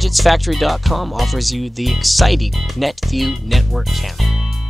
GadgetsFactory.com offers you the exciting NetVue Network Camera,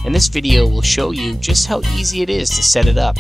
and this video will show you just how easy it is to set it up.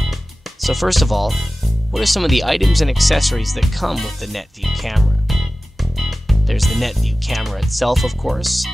So first of all, what are some of the items and accessories that come with the NetVue camera? There's the NetVue camera itself, of course,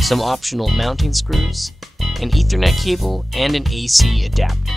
some optional mounting screws, an Ethernet cable, and an AC adapter.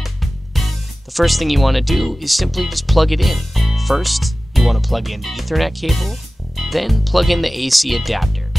The first thing you want to do is simply just plug it in. First, you want to plug in the Ethernet cable, then plug in the AC adapter.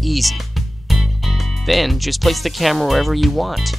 Easy. Then just place the camera wherever you want.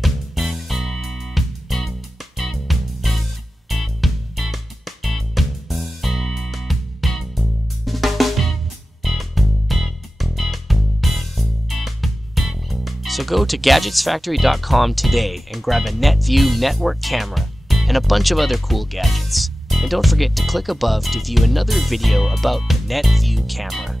So go to GadgetsFactory.com today and grab a NetVue network camera and a bunch of other cool gadgets. And don't forget to click above to view another video about the NetVue camera.